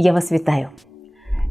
я вас вітаю.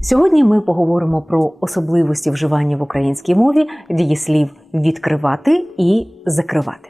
Сьогодні ми поговоримо про особливості вживання в українській мові дієслів відкривати і закривати.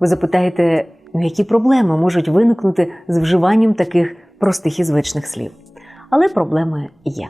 Ви запитаєте, ну, які проблеми можуть виникнути з вживанням таких простих і звичних слів. Але проблеми є.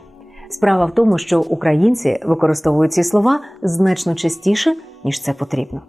Справа в тому, що українці використовують ці слова значно частіше, ніж це потрібно.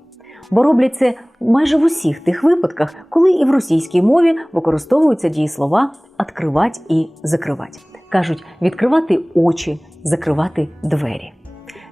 Бо роблять це майже в усіх тих випадках, коли і в російській мові використовуються дієслова «откривать» і закривать. Кажуть відкривати очі, закривати двері.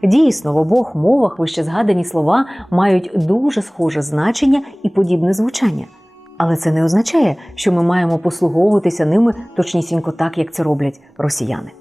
Дійсно, в обох мовах вище згадані слова мають дуже схоже значення і подібне звучання. Але це не означає, що ми маємо послуговуватися ними точнісінько так, як це роблять росіяни.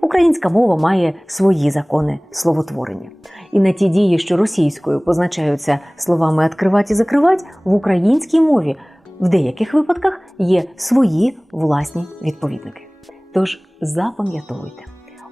Українська мова має свої закони словотворення. І на ті дії, що російською позначаються словами «откривать» і «закривать», в українській мові в деяких випадках є свої власні відповідники. Тож запам'ятовуйте,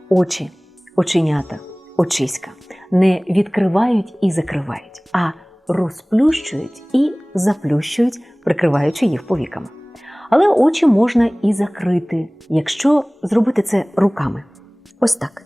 очі, оченята, очиська не відкривають і закривають, а розплющують і заплющують, прикриваючи їх повіками. Але очі можна і закрити, якщо зробити це руками. Ось так.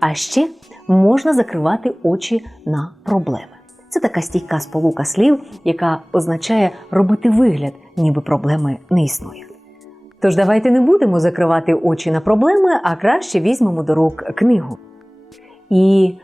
А ще можна закривати очі на проблеми. Це така стійка сполука слів, яка означає робити вигляд, ніби проблеми не існує. Тож давайте не будемо закривати очі на проблеми, а краще візьмемо до рук книгу. І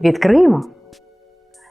відкриємо.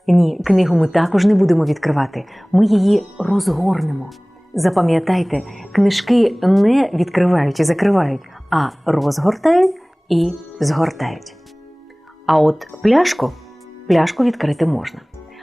Ні, книгу ми також не будемо відкривати. Ми її розгорнемо. Запам'ятайте, книжки не відкривають і закривають, а розгортають і згортають. А от пляшку пляшку відкрити можна.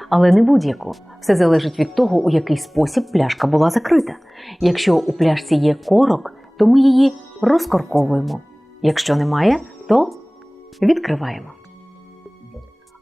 Але не будь-яку. Все залежить від того, у який спосіб пляшка була закрита. Якщо у пляшці є корок, то ми її розкорковуємо. Якщо немає, то відкриваємо.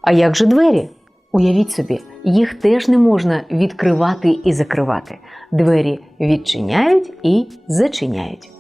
А як же двері? Уявіть собі, їх теж не можна відкривати і закривати. Двері відчиняють і зачиняють.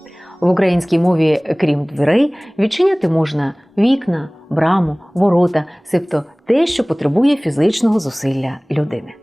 В українській мові, крім дверей, відчиняти можна вікна, браму, ворота, себто те, що потребує фізичного зусилля людини.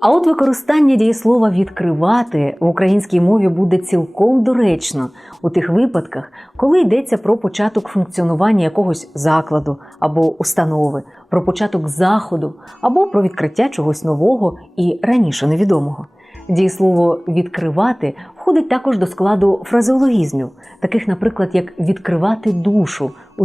А от використання дієслова відкривати в українській мові буде цілком доречно у тих випадках, коли йдеться про початок функціонування якогось закладу або установи, про початок заходу або про відкриття чогось нового і раніше невідомого. Дієслово відкривати входить також до складу фразеологізмів, таких, наприклад, як відкривати душу у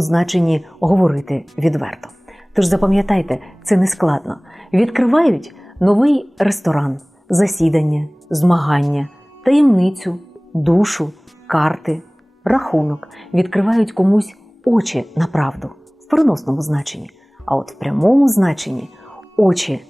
значенні говорити відверто. Тож запам'ятайте, це не складно. Відкривають новий ресторан, засідання, змагання, таємницю, душу, карти, рахунок, відкривають комусь очі на правду в переносному значенні. А от в прямому значенні очі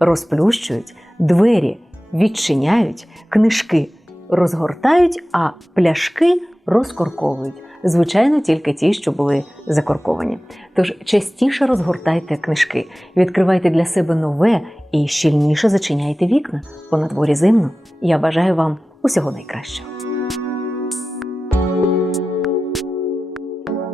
розплющують, двері відчиняють, книжки розгортають, а пляшки розкорковують. Звичайно, тільки ті, що були закорковані. Тож частіше розгортайте книжки, відкривайте для себе нове і щільніше зачиняйте вікна, бо на дворі зимно. Я бажаю вам усього найкращого.